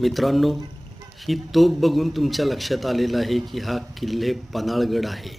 मित्रांनो ही तोफ बघून तुमच्या लक्षात आलेलं आहे की हा किल्ले पन्हाळगड आहे.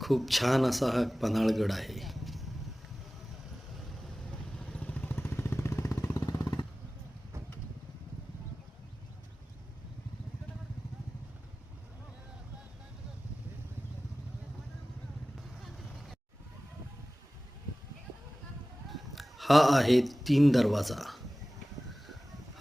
खूप छान असा हा पन्हाळगड आहे. हा आहे तीन दरवाजा.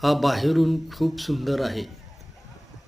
हा बाहेरून खूप सुंदर आहे.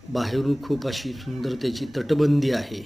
बाहेरून खूप अशी सुंदर त्याची तटबंदी आहे.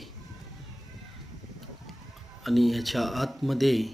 आणि याच्या आतमध्ये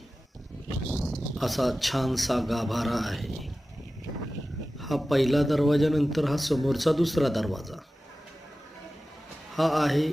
असा छानसा गाभारा आहे. हा पहिला दरवाजानंतर हा समोरचा दुसरा दरवाजा. हा आहे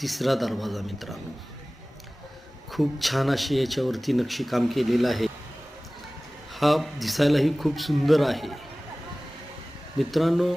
तिसरा दरवाजा मित्रांनो. खूप छान अशी याच्यावरती नक्षीकाम केलेलं आहे. हा दिसायलाही खूप सुंदर आहे. मित्रांनो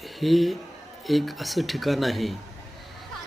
हे एक असं ठिकाण आहे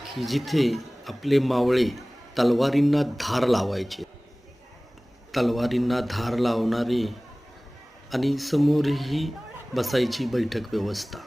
की जिथे आपले मावळे तलवारींना धार लावायचे. तलवारींना धार लावणारे आणि समोरही बसायची बैठक व्यवस्था.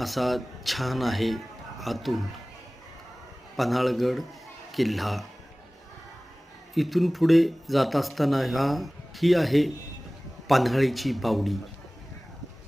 असा छान आहे आतून पन्हाळगड किल्ला. इथून पुढे जात असताना ह्या ही आहे पन्हाळीची बावडी.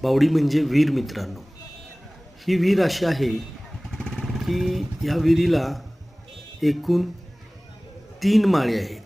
बावडी म्हणजे वीर मित्रांनो. ही वीर अशी आहे की ह्या विहिरीला एकूण तीन माळे आहेत.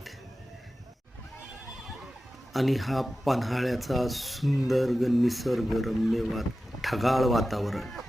आणि हा पन्हाळ्याचा सुंदर ग निसर्गरम्य वा ठगाळ वातावरण.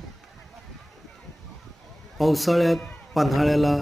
पावसाळ्यात पन्हाळ्याला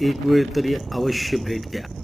एक वेळ तरी अवश्य भेट द्या.